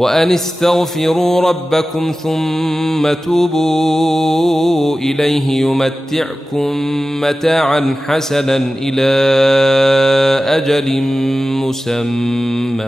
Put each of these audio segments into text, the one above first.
وأن استغفروا ربكم ثم توبوا إليه يمتعكم متاعا حسنا إلى أجل مسمى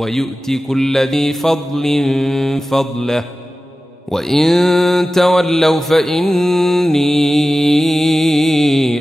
ويؤتي كل ذي فضل فضله وإن تولوا فإني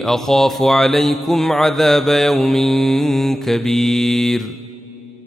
أخاف عليكم عذاب يوم كبير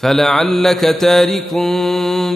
فلعلك تارك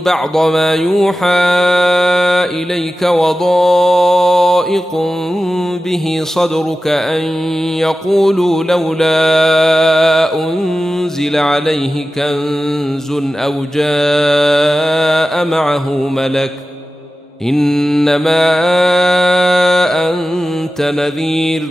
بعض ما يوحى إليك وضائق به صدرك أن يقولوا لولا أنزل عليه كنز أو جاء معه ملك إنما أنت نذير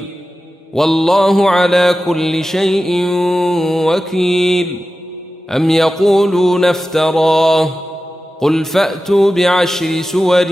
والله على كل شيء وكيل أم يقولون افتراه؟ قل فأتوا بعشر سور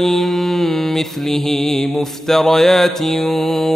مثله مفتريات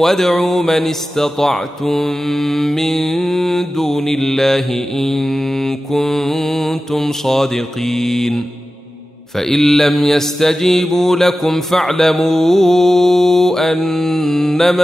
وادعوا من استطعتم من دون الله إن كنتم صادقين. فإن لم يستجيبوا لكم فاعلموا أنما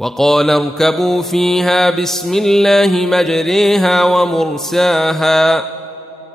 وقال اركبوا فيها بسم الله مجريها ومرساها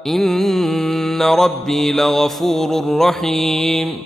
إن ربي لغفور رحيم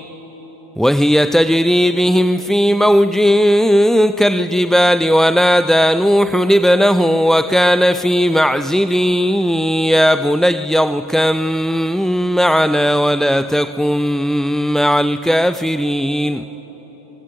وهي تجري بهم في موج كالجبال ونادى نوح ابنه وكان في معزل يا بني اركم معنا ولا تكن مع الكافرين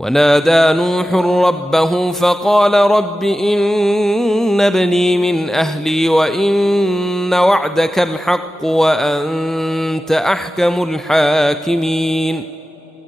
ونادى نوح ربه فقال رب إن ابني من أهلي وإن وعدك الحق وأنت أحكم الحاكمين.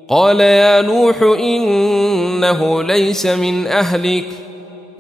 قال يا نوح إنه ليس من أهلك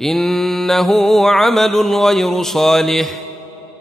إنه عمل غير صالح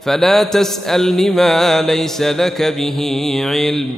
فلا تسألني ما ليس لك به علم.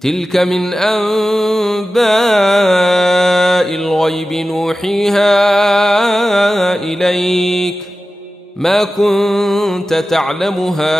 تلك من أنباء الغيب نوحيها إليك. ما كنت تعلمها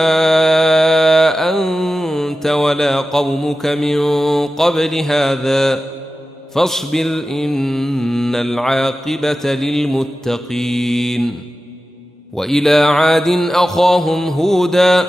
أنت ولا قومك من قبل هذا. فاصبر إن العاقبة للمتقين. وإلى عاد أخاهم هودا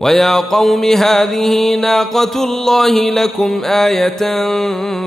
ويا قوم هذه ناقة الله لكم آية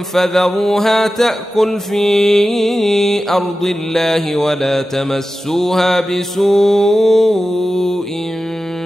فذروها تأكل في أرض الله ولا تمسوها بسوء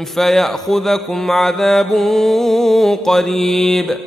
فيأخذكم عذاب قريب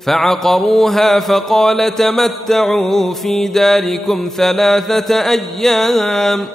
فعقروها فقال تمتعوا في داركم ثلاثة أيام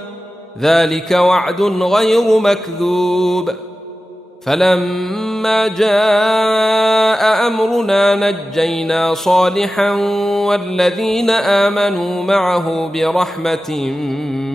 ذلك وعد غير مكذوب فلما جاء أمرنا نجينا صالحا والذين آمنوا معه برحمة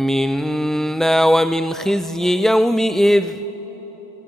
منا ومن خزي يومئذ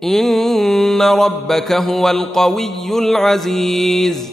إن ربك هو القوي العزيز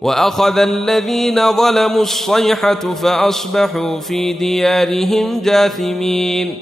وأخذ الذين ظلموا الصيحة فأصبحوا في ديارهم جاثمين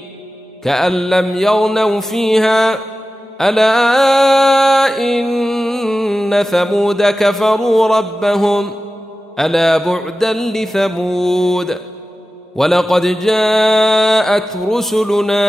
كأن لم يغنوا فيها ألا إن ثمود كفروا ربهم ألا بعدا لثمود ولقد جاءت رسلنا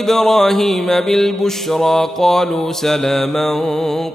إبراهيم بالبشرى قالوا سلاما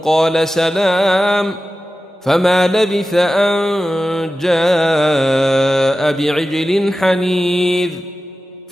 قال سلام فما لبث أن جاء بعجل حنيذ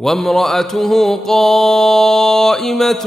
وامرأته قائمة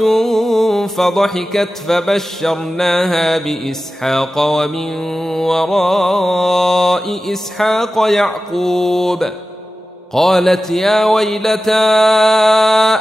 فضحكت فبشرناها بإسحاق ومن وراء إسحاق يعقوب. قالت يا ويلتى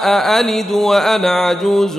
أألد وأنا عجوز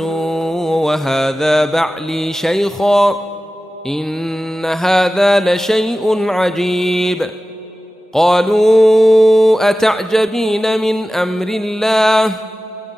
وهذا بعلي شيخا إن هذا لشيء عجيب. قالوا أتعجبين من أمر الله؟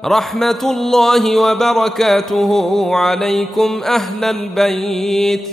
رحمة الله وبركاته عليكم أهل البيت.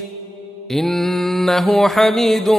إنه حميد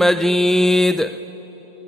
مجيد.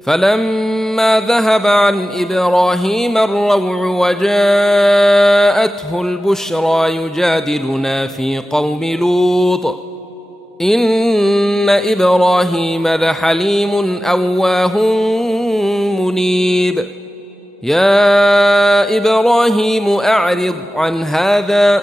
فلما ذهب عن إبراهيم الروع وجاءته البشرى يجادلنا في قوم لوط. إن إبراهيم لحليم أواه منيب. يا إبراهيم أعرض عن هذا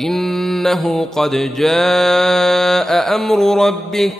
إنه قد جاء أمر ربك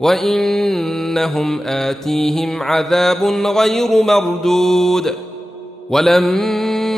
وإنهم آتيهم عذاب غير مردود. ولما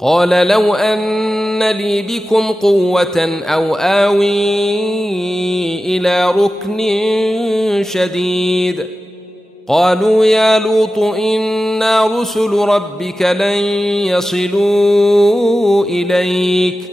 قال لو أن لي بكم قوة أو آوي إلى ركن شديد. قالوا يا لوط إنا رسل ربك لن يصلوا إليك.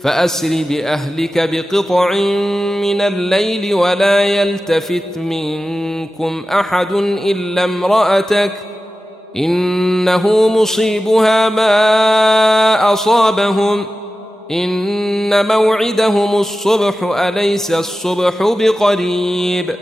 فأسر بأهلك بقطع من الليل ولا يلتفت منكم أحد إلا امرأتك إنه مصيبها ما أصابهم. إن موعدهم الصبح أليس الصبح بقريب؟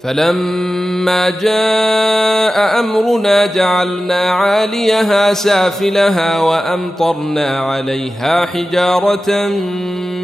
فلما جاء أمرنا جعلنا عاليها سافلها وأمطرنا عليها حجارة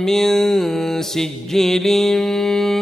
من سجيل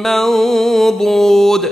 منضود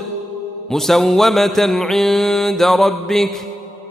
مسومة عند ربك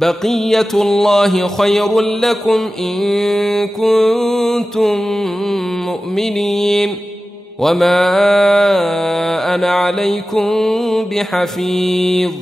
بقية الله خير لكم إن كنتم مؤمنين وما أنا عليكم بحفيظ.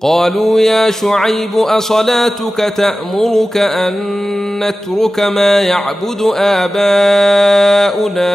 قالوا يا شعيب أصلاتك تأمرك أن نترك ما يعبد آباؤنا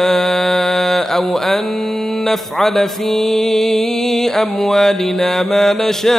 أو أن نفعل في أموالنا ما نشاء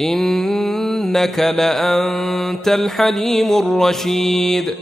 إنك لأنت الحليم الرشيد.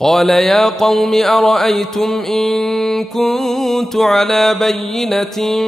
قال يا قوم أرأيتم إن كنت على بينة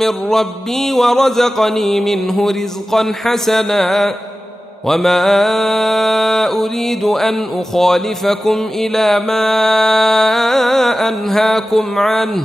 من ربي ورزقني منه رزقا حسنا وما أريد أن أخالفكم إلى ما أنهاكم عنه.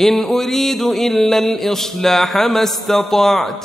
إن أريد إلا الإصلاح ما استطعت.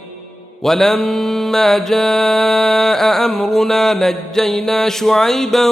ولما جاء أمرنا نجينا شعيبا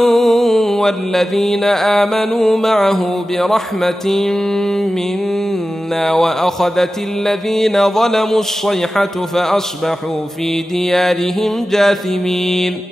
والذين آمنوا معه برحمة منا وأخذت الذين ظلموا الصيحة فأصبحوا في ديارهم جاثمين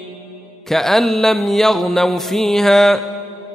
كأن لم يغنوا فيها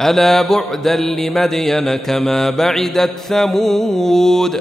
ألا بعدا لمدين كما بعدت ثمود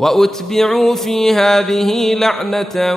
وأتبعوا في هذه لعنة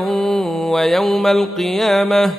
ويوم القيامة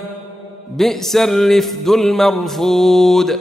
بئس الرفد المرفود.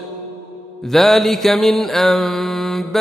ذلك من أنباء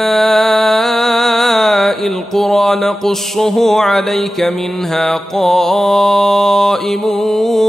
القرى نقصه عليك منها قائم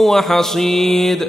وحصيد.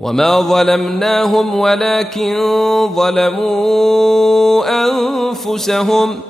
وما ظلمناهم ولكن ظلموا أنفسهم.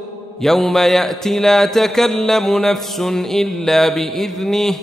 يوم يأتي لا تكلم نفس إلا بإذنه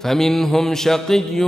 فمنهم شقي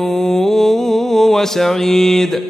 وسعيد.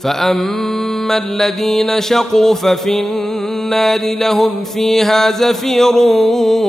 فأما الذين شقوا ففي النار لهم فيها زفير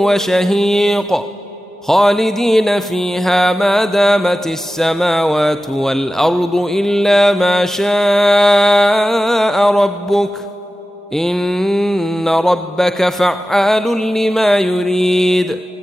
وشهيق خالدين فيها ما دامت السماوات والأرض إلا ما شاء ربك. إن ربك فعال لما يريد.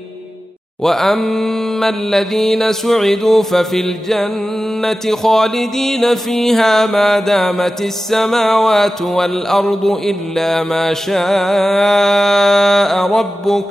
وأما الذين سعدوا ففي الجنة خالدين فيها ما دامت السماوات والأرض إلا ما شاء ربك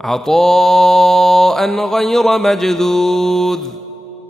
عطاء غير مجذوذ.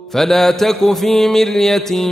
فلا تك في مرية